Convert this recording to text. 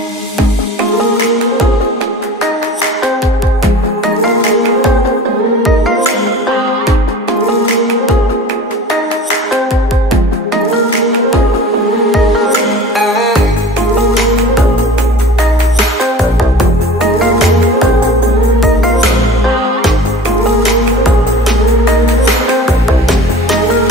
Música